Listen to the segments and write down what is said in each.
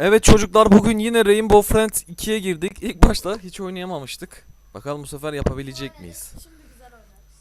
Evet çocuklar bugün yine Rainbow Friends 2'ye girdik. İlk başta hiç oynayamamıştık. Bakalım bu sefer yapabilecek miyiz?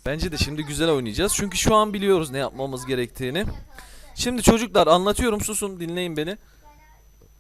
Bence de şimdi güzel oynayacağız. Çünkü şu an biliyoruz ne yapmamız gerektiğini. Şimdi çocuklar anlatıyorum susun dinleyin beni.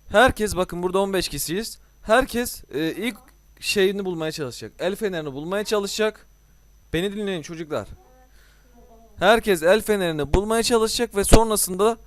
Herkes bakın burada 15 kişiyiz. Herkes e, ilk şeyini bulmaya çalışacak. El fenerini bulmaya çalışacak. Beni dinleyin çocuklar. Herkes el fenerini bulmaya çalışacak ve sonrasında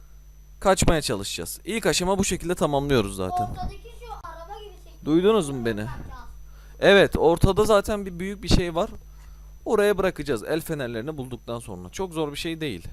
kaçmaya çalışacağız. İlk aşama bu şekilde tamamlıyoruz zaten. Ortadaki şu araba gibi şey. Duydunuz mu beni? Evet ortada zaten bir büyük bir şey var. Oraya bırakacağız el fenerlerini bulduktan sonra. Çok zor bir şey değil.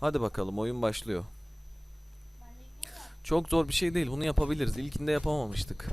Hadi bakalım oyun başlıyor. Çok zor bir şey değil bunu yapabiliriz. İlkinde yapamamıştık.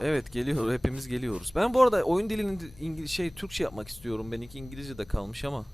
Evet geliyor hepimiz geliyoruz. Ben bu arada oyun dilini İngiliz şey Türkçe yapmak istiyorum. Benimki İngilizce de kalmış ama.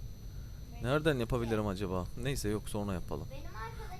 Nereden yapabilirim acaba? Neyse yok sonra yapalım. Benim.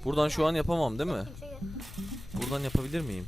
Buradan şu an yapamam değil mi? Yok. Buradan yapabilir miyim?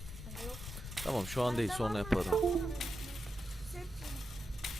Tamam şu an değil sonra yaparım.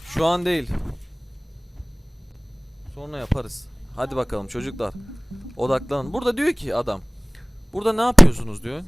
Şu an değil. Sonra yaparız. Hadi bakalım çocuklar. Odaklanın. Burada diyor ki adam. Burada ne yapıyorsunuz diyor.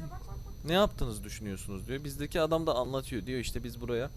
Ne yaptığınızı düşünüyorsunuz diyor. Bizdeki adam da anlatıyor. Diyor işte biz buraya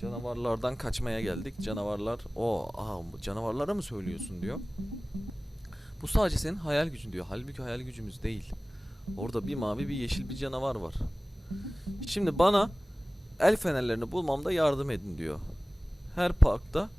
canavarlardan kaçmaya geldik. Canavarlar o aha canavarlara mı söylüyorsun diyor. Bu sadece senin hayal gücün diyor. Halbuki hayal gücümüz değil. Orada bir mavi bir yeşil bir canavar var. Şimdi bana el fenerlerini bulmamda yardım edin diyor. Her parkta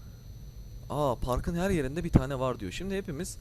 Aa parkın her yerinde bir tane var diyor. Şimdi hepimiz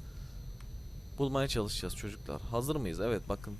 bulmaya çalışacağız çocuklar. Hazır mıyız? Evet bakın.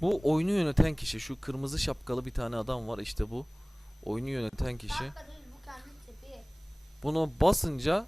Bu oyunu yöneten kişi şu kırmızı şapkalı bir tane adam var işte bu. Oyunu yöneten kişi. Bunu basınca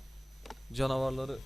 canavarları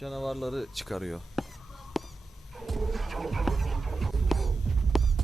canavarları çıkarıyor.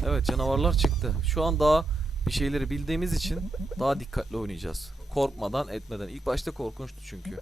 Evet canavarlar çıktı. Şu an daha bir şeyleri bildiğimiz için daha dikkatli oynayacağız. Korkmadan etmeden. İlk başta korkunçtu çünkü.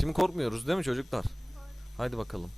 Şimdi korkmuyoruz değil mi çocuklar? Haydi bakalım.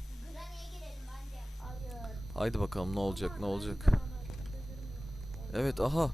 Haydi bakalım ne olacak ne olacak. Evet aha.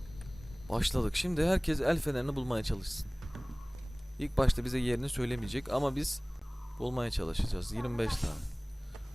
Başladık. Şimdi herkes el fenerini bulmaya çalışsın. İlk başta bize yerini söylemeyecek ama biz bulmaya çalışacağız. 25 tane.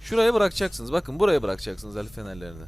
Şuraya bırakacaksınız. Bakın buraya bırakacaksınız el fenerlerini.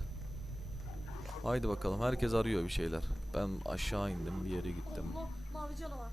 Haydi bakalım. Herkes arıyor bir şeyler. Ben aşağı indim bir yere gittim. Ma- mavi canavar.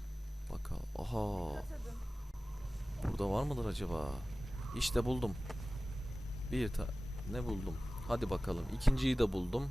Bakalım. Aha. Burada var mıdır acaba? İşte buldum. Bir ta ne buldum? Hadi bakalım. İkinciyi de buldum.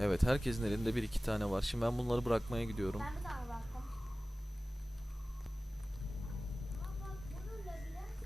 Evet herkesin elinde bir iki tane var. Şimdi ben bunları bırakmaya gidiyorum. Ben bir tane baktım.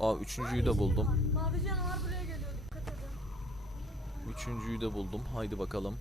Aa üçüncüyü de buldum. Mavi canavar buraya geliyor dikkat edin. Üçüncüyü de buldum. Haydi bakalım.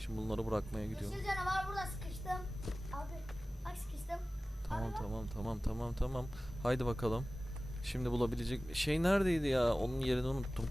Şimdi bunları bırakmaya gidiyorum. Yeşil canavar burada sıkıştım. Abi bak sıkıştım. Tamam tamam tamam tamam tamam. Haydi bakalım. Şimdi bulabilecek şey neredeydi ya? Onun yerini unuttum.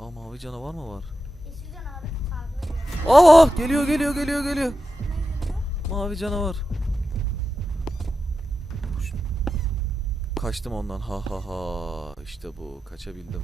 Aa mavi canavar mı var? Ediyorum. Aa geliyor geliyor geliyor geliyor. Mavi canavar. Kaçtım ondan. Ha ha ha. İşte bu. Kaçabildim.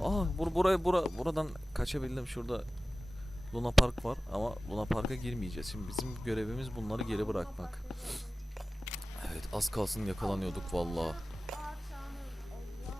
Aa bur buraya bura buradan kaçabildim. Şurada Luna Park var ama Luna Park'a girmeyeceğiz. Şimdi bizim görevimiz bunları geri bırakmak. Evet az kalsın yakalanıyorduk vallahi.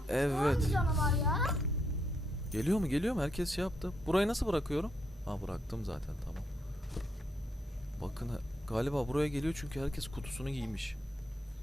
Evet. Geliyor mu? Geliyor mu? Herkes şey yaptı. Burayı nasıl bırakıyorum? Ha bıraktım zaten tamam. Bakın galiba buraya geliyor çünkü herkes kutusunu giymiş.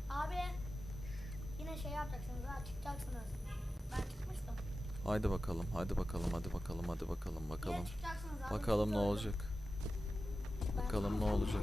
Abi yine şey yapacaksınız ha çıkacaksınız. Ben çıkmıştım. Haydi bakalım, haydi bakalım, hadi bakalım, hadi bakalım, bakalım. Yine çıkacaksınız abi. Bakalım ne olacak. Bakalım ne olacak.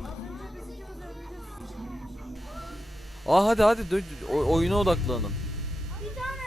Aa hadi hadi oyuna odaklanın. Bir tane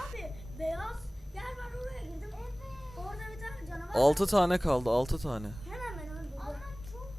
abi beyaz yer var oraya girdim. Evet. Orada bir tane canavar. 6 tane kaldı, 6 tane. Hemen beni öldürdü. Ama çok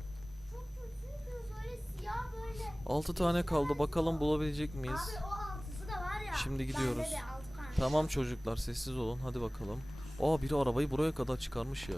çok kötüydü böyle siyah böyle. 6 tane kaldı. Bakalım bulabilecek miyiz? Abi o altısı da var ya. Şimdi bende gidiyoruz. de altı tane. Tamam çocuklar sessiz olun hadi bakalım. Aa biri arabayı buraya kadar çıkarmış ya.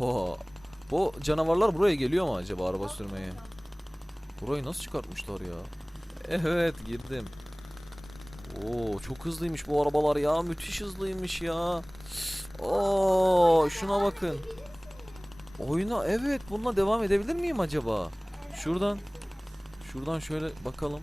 Oha. Bu canavarlar buraya geliyor mu acaba araba sürmeye? Burayı nasıl çıkartmışlar ya? Evet girdim. Oo çok hızlıymış bu arabalar ya. Müthiş hızlıymış ya. Oo şuna bakın. Oyuna evet bununla devam edebilir miyim acaba? Şuradan Şuradan şöyle bakalım.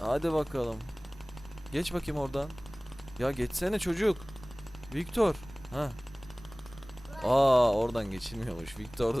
Hadi bakalım. Geç bakayım oradan. Ya geçsene çocuk. Victor. Ha. Aa oradan geçilmiyormuş. Victor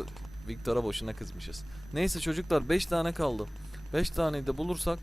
Victor'a boşuna kızmışız. Neyse çocuklar 5 tane kaldı. 5 taneyi de bulursak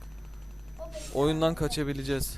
oyundan kaçabileceğiz.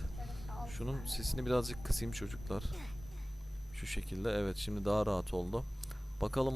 Şunun sesini birazcık kısayım çocuklar. Şu şekilde evet şimdi daha rahat oldu. Bakalım.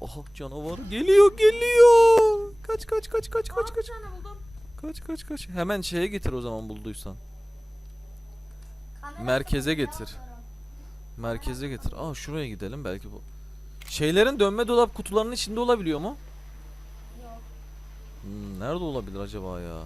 Oha canavar geliyor geliyor. Kaç kaç kaç kaç kaç kaç. Kaç kaç kaç. Hemen şeye getir o zaman bulduysan. Merkeze getir. Merkeze getir. Aa şuraya gidelim belki bu. Şeylerin dönme dolap kutularının içinde olabiliyor mu? Yok. Hmm, nerede olabilir acaba ya?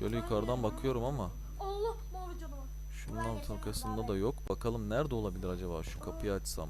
Şöyle yukarıdan bakıyorum ama Allah mavi canavar. şunun alt arkasında da yok. Bakalım nerede olabilir acaba? Şu kapıyı açsam.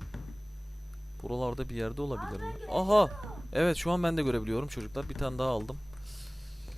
Buralarda bir yerde olabilir mi? Aha! Evet şu an ben de görebiliyorum çocuklar. Bir tane daha aldım.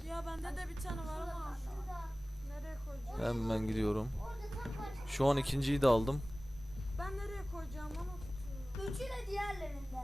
Ya bende de bir tane var ama. Nereye koyacağım? Hemen gidiyorum. Şu an ikinciyi de aldım. Ben nereye koyacağım onu tutuyorum. Üçü de diğerlerinde.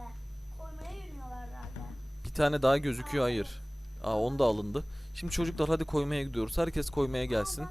Koymaya yürüyorlar zaten. Bir tane daha gözüküyor hayır. Aa onu da alındı. Şimdi çocuklar hadi koymaya gidiyoruz. Herkes koymaya gelsin.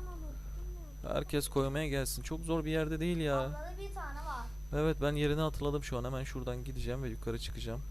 Herkes koymaya gelsin. Çok zor bir yerde değil ya. Abla bir tane var. Evet ben yerini hatırladım şu an. Hemen şuradan gideceğim ve yukarı çıkacağım.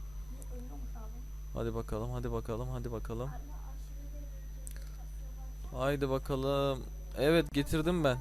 Hadi bakalım, hadi bakalım, hadi bakalım. Haydi bakalım. Evet getirdim ben.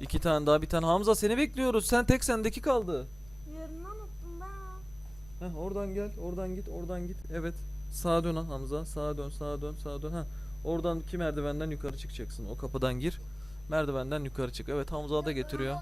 İki tane daha bir tane. Hamza seni bekliyoruz. Sen tek sendeki kaldı. Yerini unuttum ben. Heh, oradan gel, oradan git, oradan git. Evet. Sağa dön ha Hamza. Sağa dön, sağa dön, sağa dön. Ha. Oradan iki merdivenden yukarı çıkacaksın. O kapıdan gir. Merdivenden yukarı çık. Evet Hamza da getiriyor.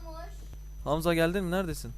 Hamza geldin mi? Neredesin?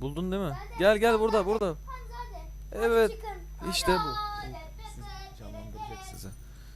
Buldun değil mi? Gel gel burada, burada. Evet. İşte bu. Canlandıracak sizi.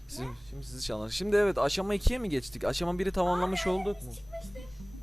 Sizi, şimdi sizi canlandıracak. Şimdi evet aşama 2'ye mi geçtik? Aşama 1'i tamamlamış olduk mu?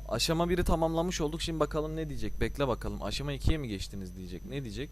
Aşama 1'i tamamlamış olduk. Şimdi bakalım ne diyecek? Bekle bakalım. Aşama 2'ye mi geçtiniz diyecek. Ne diyecek?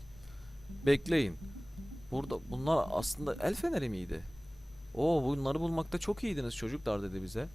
Bekleyin. Burada bunlar aslında el feneri miydi? Oo bunları bulmakta çok iyiydiniz çocuklar dedi bize.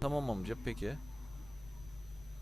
Tamam amca peki.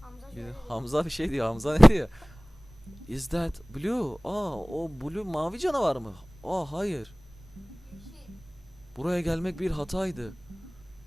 Hamza şöyle. Hamza bir şey diyor. Hamza ne diyor? Is that blue? Aa o blue mavi canavar mı? Aa hayır. Buraya gelmek bir hataydı.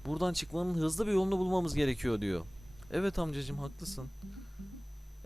Buradan çıkmanın hızlı bir yolunu bulmamız gerekiyor diyor. Evet amcacım haklısın.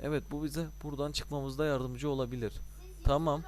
Evet bu bize buradan çıkmamızda yardımcı olabilir. Tamam.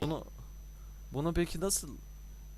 Bunu bunu peki nasıl?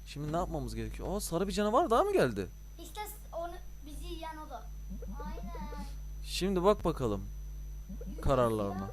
Şimdi ne yapmamız gerekiyor? Aa sarı bir canavar daha mı geldi? İşte onu bizi yiyen o da. Aynen. Şimdi bak bakalım kararlarına.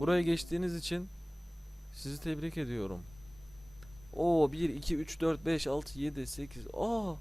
Buraya geçtiğiniz için sizi tebrik ediyorum. Oo 1 2 3 4 5 6 7 8. Aa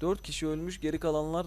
4 kişi ölmüş, geri kalanlar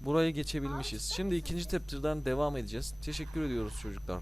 buraya geçebilmişiz. Şimdi ikinci chapter'dan devam edeceğiz. Teşekkür ediyoruz çocuklar.